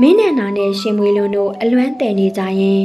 မင်းနဲ့နာနဲ့ရှင်မွေးလုံးတို့အလွမ်းတယ်နေကြရင်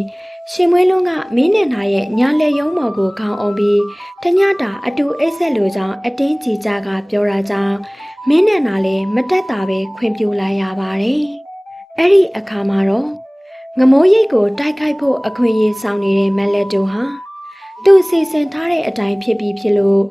ရှင်မွေးလုံးကမင်းနဲ့နာရဲ့ညာလက်ရုံးမော်ကိုခေါင်းအောင်ပြီးတညတာအတူအိတ်ဆက်လိုကြောင်းအတင်းကြီးကြကပြောတာကြောင့်မင်းနဲ့နာလည်းမတက်တာပဲခွင့်ပြုလိုက်ရပါတယ်။အဲ့ဒီအခါမှာတော့ငမိုးရိတ်ကိုတိုက်ခိုက်ဖို့အခွင့်အရေးဆောင်နေတဲ့မက်လက်တို့ဟာသူစီစဉ်ထားတဲ့အတိုင်းဖြစ်ပြီးဖြစ်လို့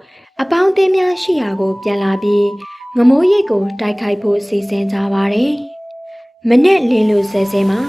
အပေါင်းအသင်းများရှိရာကိုပြန်လာပြီးငမိုးရိတ်ကိုတိုက်ခိုက်ဖို့စီစဉ်ကြပါတယ်။ မနဲ့လင်းလို့ဆဲဆဲမှာ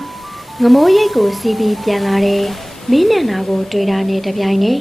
ငမိုးရိတ်ကိုစီးပြီးပြန်လာတဲ့မင်းနန္ဒာကိုတွေ့တာနဲ့တပြိုင်နက်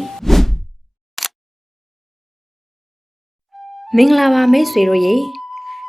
မင်္ဂလာပါမိတ်ဆွေတို့ရေ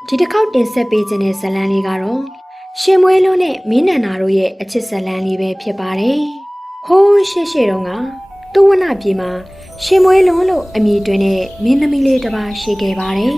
ဒီတစ်ခေါက်တင်ဆက်ပေးခြင်းတဲ့ဇာတ်လမ်းလေးကတော့ရှင်မွေးလုံးနဲ့မင်းနန္ဒာတို့ရဲ့အချစ်ဇာတ်လမ်းလေးပဲဖြစ်ပါတယ်။ဟိုးရှေ့ရှေ့တုန်းကသူဝနပြည်မှာရှင်မွေးလုံးလို့အမည်တွင်တဲ့မင်းသမီးလေးတစ်ပါးရှိခဲ့ပါတယ်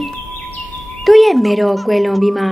။သူ့ရဲ့မေတော်ကွယ်လွန်ပြီးမှ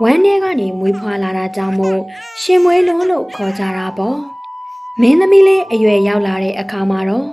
ဝမ်းထဲကနေမွေးဖွားလာတာကြောင့်မို့ရှင်မွေးလုံးလို့ခေါ်ကြတာပေါ့။မင်းသမီးလေးအရွယ်ရောက်လာတဲ့အခါမှာတော့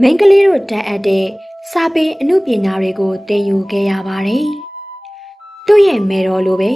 မိန်းကလေးတို့တက်အပ်တဲ့စာပေအမှုပညာတွေကိုသင်ယူခဲ့ရပါတယ်။သူ့ရဲ့မေတော်လိုပဲ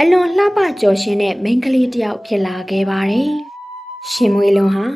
အလွန်လှပကြော်ရှင်တဲ့မိန်းကလေးတစ်ယောက်ဖြစ်လာခဲ့ပါတယ်။ရှင်မွေလွန်ဟာ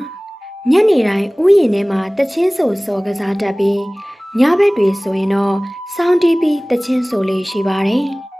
ညနေတိုင်းဥယျာဉ်ထဲမှာတချင်းဆိုစော်ကစားတတ်ပြီးညဘက်တွေဆိုရင်တော့စောင်းတီးပြီးတချင်းဆိုလေးရှိပါတယ်။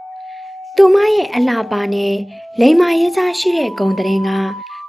သူမရဲ့အလှပါနဲ့လိမ္မာရေးစားရှိတဲ့ဂုံတဲ့က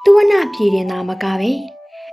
သူဝနပြည်တင်သာမကပဲ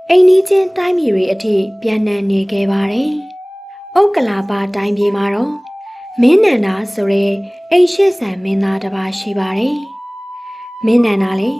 အိမ်နီးချင်းတိုင်းပြည်တွေအထိပြန်နှံနေခဲ့ပါတယ်။ဥက္ကလာပါတိုင်းပြည်မှာတော့မင်းနန္ဒာဆိုရဲအိမ်ရှိဆန်မင်းသားတစ်ပါးရှိပါတယ်။မင်းနန္ဒာလေ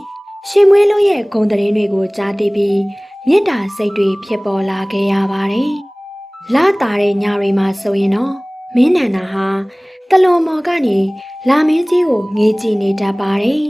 ရှင်မွေးလို့ရဲ့ဂုံတရင်တွေကိုကြားသိပြီးမေတ္တာစိတ်တွေဖြစ်ပေါ်လာခဲ့ရပါတယ်။လာတာတဲ့ညတွေမှာဆိုရင်တော့မင်းနန္ဒာဟာ တလွန်မော်ကနေလာမင်းကြီးကိုငေးကြည့်နေတတ်ပါတယ်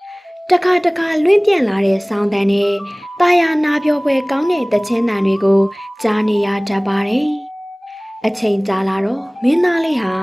။တခါတခါလွင့်ပြန့်လာတဲ့ဆောင်းတန်နဲ့တာယာနာပြောပွဲကောင်းတဲ့တခြင်းတန်တွေကိုကြားနေရတတ်ပါတယ်။အချိန်ကြာလာတော့မင်းသားလေးဟာ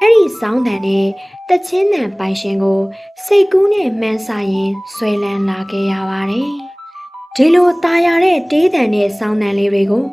အဲ့ဒီဆောင်းတန်နဲ့တချင်းတန်ပိုင်ရှင်ကို စိတ်ကူးနဲ့မှန်းဆရင်ဆွဲလန်းလာခဲ့ရပါတယ်။ဒီလိုตาရတဲ့တေးတန်နဲ့ဆောင်းတန်လေးတွေကို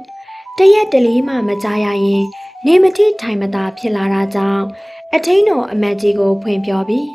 တရက်တလေးမှမကြားရရင် နေမတိထိုင်မသာဖြစ်လာတာကြောင့် အထင်းတော်အမတ်ကြီးကိုဖွင့်ပြောပြီး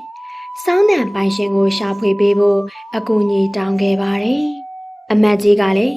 စောင်းတန်ပိုင်ရှင်ကိုရှာဖွေပေးဖို့အကူအညီတောင်းခဲ့ပါတယ်။အမတ်ကြီးကလည်း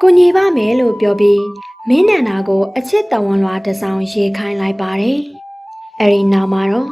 ကူညီပါမယ်လို့ပြောပြီးမင်းနန္ဒာကိုအချစ်တဝန်လွာတစ်ဆောင်ရေးခိုင်းလိုက်ပါတယ်။အဲဒီနောက်မှာတော့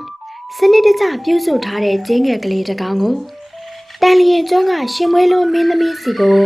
စနစ်တကျပြုစုထားတဲ့ကျင်းငယ်ကလေးတစ်ကောင်ကိုတန်လျင်ကျွန်းကရှင်မွေးလုံးမင်းသမီးစီကို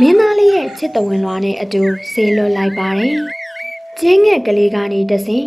မင်းသားလေးရဲ့ချစ်တဝန်လွာနဲ့အတူဆေးလွတ်လိုက်ပါတယ်။ကျင်းငယ်ကလေးကနေတဆင်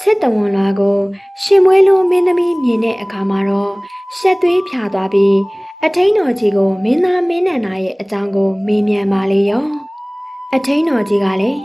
ချစ်တဝန်လွာကိုရှင်မွေးလုံးမင်းသမီးမြင်တဲ့အခါမှာတော့ရှက်သွေးဖြာသွားပြီးအထင်းတော်ကြီးကိုမင်းသားမင်းနန္ဒာရဲ့အကြောင်းကိုမေးမြန်းပါလေရော။အထင်းတော်ကြီးကလည်း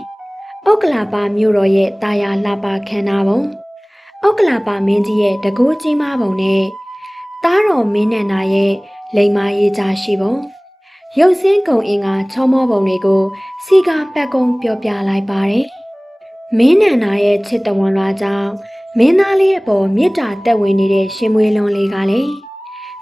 ဥက္ကလာပါမြို့တော်ရဲ့တာယာလှပခန္ဓာပုံဥက္ကလာပါမင်းကြီးရဲ့တကိုးကြီးမားပုံနဲ့တားတော်မင်းနန္ဒာရဲ့လိမ္မာရေးကြရှိပုံရုပ်စင်းကုံအင်ကချောမောပုံတွေကိုစီကာပတ်ကုံပြောပြလိုက်ပါတယ် မင်းနန္ဒာရဲ့ချစ်တဝန်လွားကြောင့်မင်းသားလေးအပေါ်မေတ္တာတက်ဝင်နေတဲ့ရှင်မွေလွန်လေးကလည်း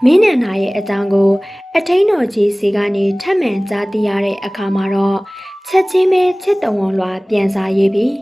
မင်းနန္ဒာရဲ့အကြောင်းကို အထင်းတော်ကြီးစီကနေထပ်မံကြားသိရတဲ့အခါမှာတော့ချက်ချင်းပဲချစ်တဝန်လွာပြန်စားရေးပြီး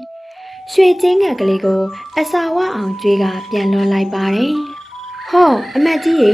ရွှေချင်းငက်ကလေးကိုအစာဝအောင်ကျွေးကပြန်လွှတ်လိုက်ပါတယ်။ဟောအမတ်ကြီးရေ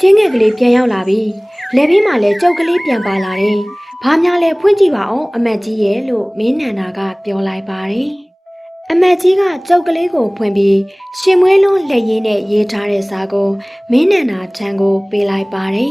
ချင်းငက်ကလေးပြန်ရောက်လာပြီ။လက်ဘေးမှာလည်းကြောက်ကလေးပြန်ပါလာတယ်။ ဘာများလဲဖွင့်ကြည့်ပါအောင်အမတ်ကြီးရဲ့လို့မင်းနန္ဒာကပြောလိုက်ပါတယ်။အမတ်ကြီးကကြောက်ကလေးကိုဖွင့်ပြီးရှင်မွေးလုံးလက်ရင်းနဲ့ရေးထားတဲ့စာကိုမင်းနန္ဒာထံကိုပေးလိုက်ပါတယ်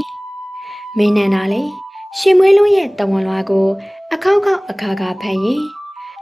။မင်းနန္ဒာလည်းရှင်မွေးလုံးရဲ့တဝန်လွားကို အခောက်ခောက်အခါခါဖတ်ရင်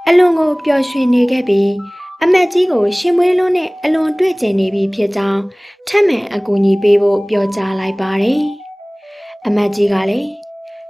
အလွန်ကိုပျော်ရွှင်နေခဲ့ပြီးအမတ်ကြီးကိုရှင်မွေးလုံးနဲ့အလွန်တွေ့ကျင်နေပြီဖြစ်ကြောင်းထပ်မံအကူအညီပေးဖို့ပြောကြားလိုက်ပါတယ်။အမတ်ကြီးကလည်း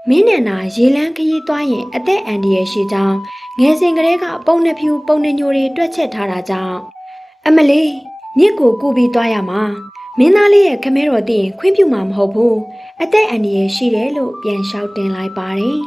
မင်းနန္ဒာရေလန်းခရီးသွားရင်အသက်အန္တရာယ်ရှိကြောင်းငယ်စဉ်ကလေးကပုံနှဖြူပုံနှညိုတွေတွက်ချက်ထားတာကြောင့်အမလေးမြစ်ကိုကူပြီးသွားရမှာမင်းသားလေးရဲ့ခမဲတော်တည်ရင်ခွင့်ပြုမှာမဟုတ်ဘူးအသက်အန္တရာယ်ရှိတယ်လို့ပြန်လျှောက်တင်လိုက်ပါတယ်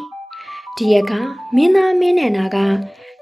ဒီရကမင်းသားမင်းနန္ဒာက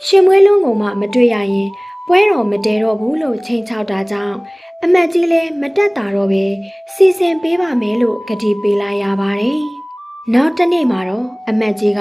ရှင်မွေးလုံးကိုမှမတွေ့ရရင်ပွဲတော်မတဲတော့ဘူးလို့ချိန်ချောက်တာကြောင့်အမတ်ကြီးလည်းမတက်တာတော့ပဲစီစဉ်ပေးပါမယ်လို့ကတိပေးလိုက်ရပါတယ် နောက်တစ်နေ့မှာတော့အမတ်ကြီးက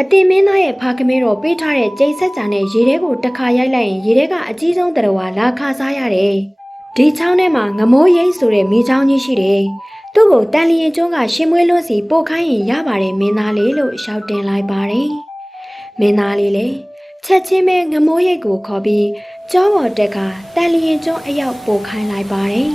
အတင်မင်းသားရဲ့ဖာကမဲတော်ပေးထားတဲ့ကျိတ်ဆက်ကြနဲ့ရေထဲကိုတစ်ခါရိုက်လိုက်ရင်ရေထဲကအကြီးဆုံးတရဝါလာခါစားရတယ်။မဒီချောင်းထဲမှာငမိုးရိပ်ဆိုတဲ့မိချောင်းကြီးရှိတယ်။သူ့ကိုတန်လျင်ကျွန်းကရှင်မွေးလွန်းစီပို့ခိုင်းရင်ရပါတယ်မင်းသားလေးလို့ရှောက်တင်လိုက်ပါတယ်။မင်းသားလေးလည်းချက်ချင်းပဲငမိုးရိပ်ကိုခေါ်ပြီးကြောပေါ်တက်ကတန်လျင်ကျွန်းအရောက်ပို့ခိုင်းလိုက်ပါတယ်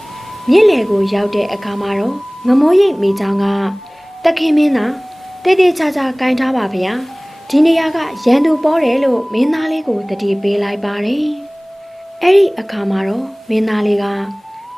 ။မြင့်လေကိုရောက်တဲ့အခါမှာတော့ငမိုးရိပ်မိချောင်းက တခင်မင်းသားတေးသေးချာချာကင်ထားပါဗျာ။ဒီနေရာကရန်သူပေါ်တယ်လို့မင်းသားလေးကိုတတိပေးလိုက်ပါတယ်။အဲ့ဒီအခါမှာတော့မင်းသားလေးက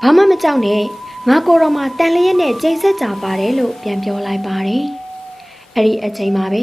ဘာမှမကြောက်နဲ့ငါကိုယ်တော်မှာတန်လျက်နဲ့ကျိန်ဆက်ကြပါတယ်လို့ပြန်ပြောလိုက်ပါတယ်။အဲ့ဒီအချိန်မှာပဲ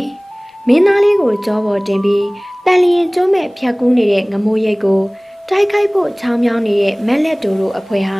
မင်းသားလေးကိုကြောပေါ်တင်ပြီးတန်လျင်ကျွန်းမဲ့ဖြတ်ကူးနေတဲ့ငမိုးရိတ်ကိုတိုက်ခိုက်ဖို့ချောင်းမြောင်းနေတဲ့မက်လက်တိုတို့အဖွဲဟာ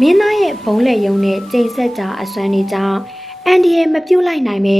မင်းသားရဲ့ဘုံလက်ယုံနဲ့ကျိန်ဆက်ကြအစွမ်းနေကြောင်း အန်ဒီရဲ့မပြုတ်လိုက်နိုင်ပဲ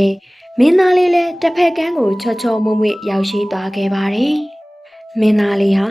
မင်းသားလေးလည်းတစ်ဖက်ကန်းကိုချောချောမွမွေ့ရောက်ရှိသွားခဲ့ပါတယ်။မင်းသားလေးဟာ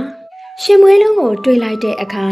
ရှင်မွေးလုံးကိုတွေ့လိုက်တဲ့အခါ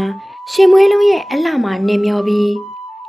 ရှင်မွေးလုံးရဲ့အလှမှာနင်မျောပြီး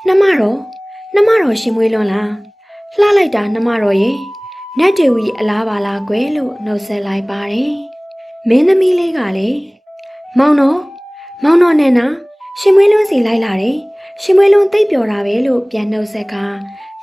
နှမတော်နှမတော်ရှင်မွေးလုံးလားလှလိုက်တာနှမတော်ရဲ့နတ်တေဝီအလားပါလားကွယ်လို့နှုတ်ဆက်လိုက်ပါတယ်။မင်းသမီးလေးကလည်းမောင်တော်မောင်တော်နဲ့နာရှင်မွေးလုံးစီလိုက်လာတယ်။ရှင်မွေးလုံးသိပ်ပျော်တာပဲလို့ပြန်နှုတ်ဆက်က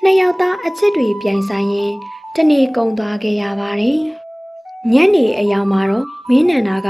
နှစ်ယောက်သားအချစ်တွေပြိုင်ဆိုင်ရင်တနေ့ကုံသွားခဲ့ရပါတယ်။ညနေအယောင်မှာတော့မင်းနန္ဒာက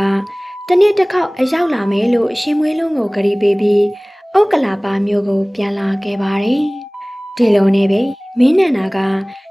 တနေ့တစ်ခေါက်အရောက်လာမယ်လို့ရှင်မွေးလုံးကိုကြီပေးပြီးဥက္ကလာပါမျိုးကိုပြန်လာခဲ့ပါတယ်။ဒီလိုနဲ့ပဲမင်းနန္ဒာက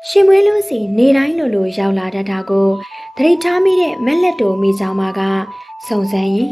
ရှင်မွေးလုံးစီနေတိုင်းလိုလိုရောက်လာတတ်တာကိုသတိထားမိတဲ့မက်လက်တိုမိချောင်းမကစုံစမ်းရင်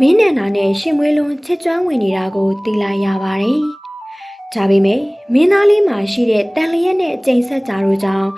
မင်းနန္ဒာနဲ့ရှင်မွေးလုံးချစ်ကျွမ်းဝင်နေတာကိုသိလိုက်ရပါတယ်။ ဒါပေမဲ့မင်းသားလေးမှာရှိတဲ့တန်လျက်နဲ့အကျိန်ဆက်ကြတို့ကြောင့်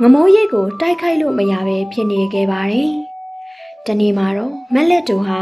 ငမိုးရိတ်ကိုတိုက်ခိုက်လို့မရပဲဖြစ်နေခဲ့ပါတယ်။တနေ့မှာတော့မက်လက်တိုဟာ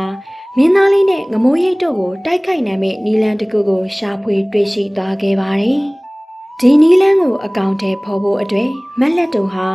မင်းသားလေးနဲ့ငမိုးရိတ်တို့ကိုတိုက်ခိုက်နိုင်မဲ့နီလန်တစ်ခုကိုရှာဖွေတွေ့ရှိသွားခဲ့ပါတယ်။ဒီနီလန်ကိုအကောင့်ထဲဖော်ဖို့အတွက်မက်လက်တိုဟာ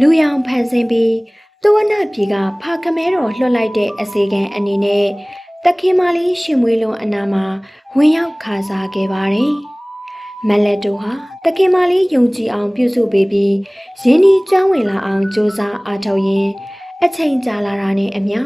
လူရောင်ဖန်ဆင်းပြီးတဝနပြည်ကဖာခမဲတော်လွှတ်လိုက်တဲ့အစီကံအနေနဲ့တခင်မလေးရှင်မွေးလုံးအနာမှာဝင်ရောက်ခါစားခဲ့ပါတယ်။ မက်လက်တိုဟာတခင်မလေးယုံကြည်အောင်ပြုစုပေးပြီးရင်းနှီးကျွမ်းဝင်လာအောင်စ조사အားထုတ်ရင်းအချိန်ကြာလာတာနဲ့အမျှ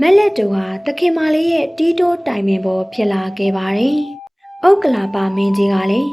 မက်လက်တူဟာတခင်မလေးရဲ့တီးတိုးတိုင်ပင်ပေါ်ဖြစ်လာခဲ့ပါတယ်။ဥက္ကလာပါမင်းကြီးကလည်း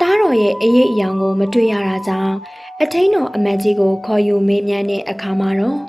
တားတော်ရဲ့အရေးအယောင်ကိုမတွေ့ရတာကြောင့်အထိန်တော်အမတ်ကြီးကိုခေါ်ယူမေးမြန်းတဲ့အခါမှာတော့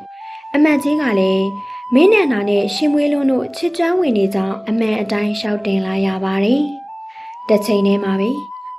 အမတ်ကြီးကလည်းမင်းနန္ဒာနဲ့ရှင်မွေးလုံးတို့ချစ်ကြွဝင်နေကြောင်းအမှန်အတိုင်းရှောက်တင်လာရပါတယ်။တစ်ချိန်တည်းမှာပဲ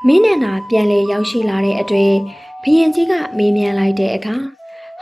မင်းနန္ဒာပြန်လေရောက်ရှိလာတဲ့အတွက်ဘရင်ကြီးကမေးမြန်းလိုက်တဲ့အခါ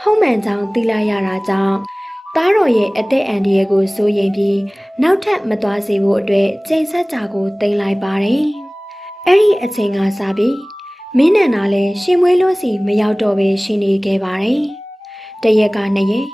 ဟုံးမှန်ကြောင်သိလိုက်ရတာကြောင့်သားတော်ရဲ့အသက်အန္တရာယ်ကိုစိုးရိမ်ပြီးနောက်ထပ်မသွားစေဖို့အတွက်ချိန်ဆက်ကြကိုတင်လိုက်ပါတယ်။အဲ့ဒီအချိန်ကစပြီးမင်းနန္ဒာလည်းရှင်မွေးလို့စီမရောက်တော့ပဲရှင်နေခဲ့ပါတယ်။တရက်ကနှစ်ရက်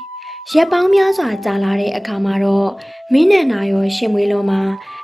ရက်ပေါင်းများစွာကြာလာတဲ့အခါမှာတော့မင်းနန္ဒာရောရှင်မွေးလုံးမှာ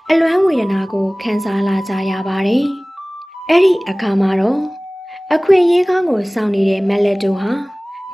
အလွမ်းဝေဒနာကိုခံစားလာကြရပါတယ်။ အဲ့ဒီအခါမှာတော့အခွင့်အရေးကောင်းကိုစောင့်နေတဲ့မက်လက်တို့ဟာ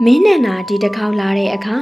မင်းနန္ဒာဒီတစ်ခေါက်လာတဲ့အခါ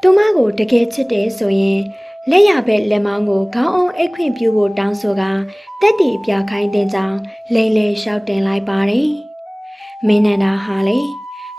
သူမကိုတကယ်ချစ်တယ်ဆိုရင်လက်ရဘက်လက်မောင်းကိုခေါင်းအောင်အိတ်ခွင့်ပြုဖို့တောင်းဆိုကတက်တီပြခိုင်းတဲ့ကြောင်းလိန်လေလျှောက်တင်လိုက်ပါတယ်။မင်းနန္ဒာဟာလေ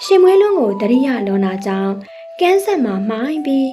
ရှင်မွေးလုံးကိုတရိယာလွန်နာကြောင်းကန်းဆက်မှာမှိုင်းပြီး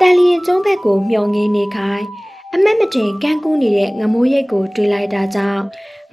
တန်လျင်ကျုံးဘက်ကိုမျောငင်းနေခိုင်း အမက်မတင်ကန်းကူးနေတဲ့ငမိုးရိတ်ကိုတွေးလိုက်တာကြောင့်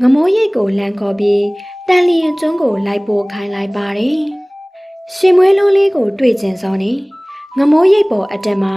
ငမိုးရိတ်ကိုလန်ခေါ်ပြီးတန်လျင်ကျုံးကိုလိုက်ပို့ခိုင်းလိုက်ပါတယ်။ရှင်မွေးလုံးလေးကိုတွေ့ကျင်စောနေငမိုးရိပ်ပေါ်အတက်မှာ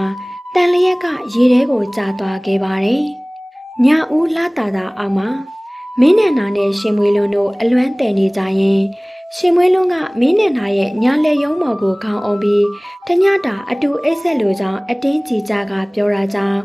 တန်လျက်က ရေထဲကိုကျသွားခဲ့ပါတယ်။ညဦးလာတာတာအောင်မှာမင်းနန္ဒာနဲ့ရှင်မွေးလွန်းတို့အလွမ်းတည်နေကြရင်ရှင်မွေးလွန်းကမင်းနန္ဒာရဲ့ညာလက်ရုံးမော်ကိုခေါင်းအောင်ပြီးတညတာအတူအိတ်ဆက်လိုကြောင်းအတင်းကြီးကြကပြောတာကြောင့်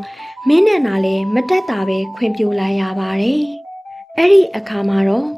မင်းနန္ဒာလည်းမတက်တာပဲခွင်ပြူလိုက်ရပါတယ်။အဲ့ဒီအခါမှာတော့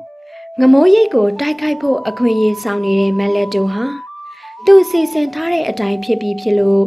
ငမိုးရိပ်ကိုတိုက်ခိုက်ဖို့အခွင့်အရေးဆောင်နေတဲ့မက်လက်တို့ဟာသူစီစဉ်ထားတဲ့အတိုင်းဖြစ်ပြီးဖြစ်လို့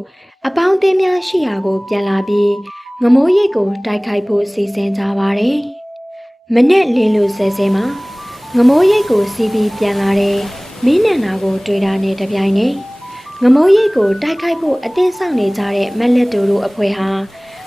အပေါင်းအသင်းများရှိရာကို ပြန်လာပြီးငမိုးရိတ်ကိုတိုက်ခိုက်ဖို့စီစဉ်ကြပါတယ်။မနဲ့လင်းလို့ဆဲဆဲမှာငမိုးရိတ်ကိုစီးပြီးပြန်လာတဲ့မင်းနန္နာကို တွေ့တာနဲ့တပြိုင်နက်ငမိုးရိတ်ကိုတိုက်ခိုက်ဖို့အသင်းဆောင်နေကြတဲ့မက်လက်တို့တို့အဖွဲ့ဟာ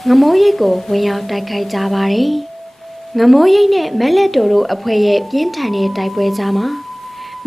ငမိုးရိတ်ကိုဝင်ရောက်တိုက်ခိုက်ကြပါတယ်။ငမိုးရိတ်နဲ့မက်လက်တို့တို့အဖွဲ့ရဲ့ပြင်းထန်တဲ့တိုက်ပွဲကြားမှာ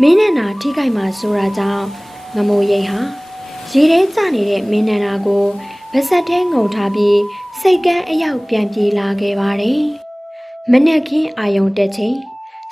မင်းနန္နာထိခိုက်မှဆိုတာကြောင့်ငမိုးရိတ်ဟာရေထဲကျနေတဲ့မင်းနန္ဒာကိုဗဆက်ထဲငုံထားပြီးစိတ်ကန်းအရောက်ပြန်ပြေးလာခဲ့ပါတယ်။မနက်ခင်းအာယုံတက်ချိန်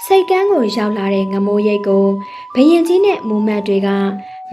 စိတ်ကန်းကိုရောက်လာတဲ့ငမိုးရိတ်ကိုဘယင်ကြီးနဲ့မူမတ်တွေက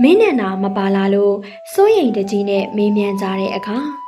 မင်းနဲ့နာမပါလာလို့စိုးရိမ်တကြီးနဲ့မေးမြန်းကြတဲ့အခါ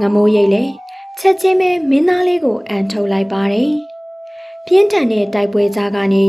ငမိုးရိတ်လည်းချက်ချင်းပဲမင်းသားလေးကိုအန်ထုတ်လိုက်ပါတယ်။ပြင်းထန်တဲ့တိုက်ပွဲကြားကနေ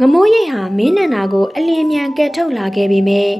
ငမိုးရိတ်ဟာမင်းနန္နာကိုအလင်းမြန်ကဲထုတ်လာခဲ့ပေမဲ့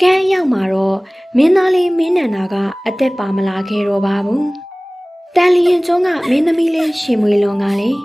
ကန်းရောက်မှာတော့မင်းသားလေးမင်းနန္နာကအသက်ပါမလာခဲ့တော့ပါဘူး။တန်လျင်ကျွန်းကမင်းသမီးလေးရှင်မွေလွန်ကလည်း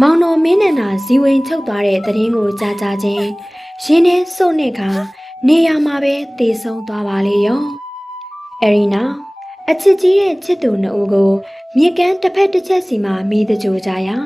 မောင်တော်မင်းနန္နာဇီဝင်ချုပ်သွားတဲ့တရင်ကိုကြားကြခြင်းရင်းနှင်းစုတ်နဲ့ကနေရာမှာပဲတည်ဆုံသွားပါလေရော။အရီနာ အချစ်ကြီးတဲ့ချစ်သူနှစ်ဦးကိုမြေကမ်းတစ်ဖက်တစ်ချက်စီမှာမိတကြိုကြရာ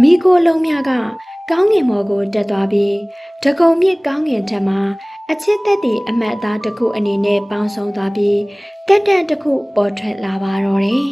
မိကိုလုံးမြကကောင်းငင်မော်ကိုတက်သွားပြီးတကုံမြစ်ကောင်းငင်ထက်မှာအချစ်သက်တည်အမတ်အသားတစ်ခုအနေနဲ့ပေါင်းစုံသွားပြီးတက်တန်တစ်ခုပေါ်ထွက်လာပါတော့တယ်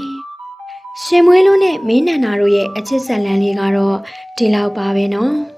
။ရှင်မွေးလုံးနဲ့မင်းနန္နာတို့ရဲ့အချစ်ဇလံလေးကတော့ဒီလောက်ပါပဲနော်။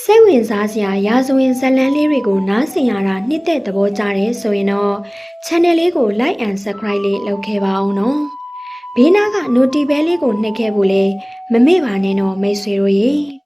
စိတ်ဝင်စားစရာရာဇဝင်ဇလံလေးတွေကိုနားဆင်ရတာနှစ်သက်သဘောကျတယ်ဆိုရင်တော့ channel လေးကို like and subscribe လေးလုပ်ခဲ့ပါအောင်နော်။ဘေးနားက notification လေးကိုနှိပ်ခဲ့ဖို့လေမမေ့ပါနဲ့တော့မိတ်ဆွေတို့ရေ။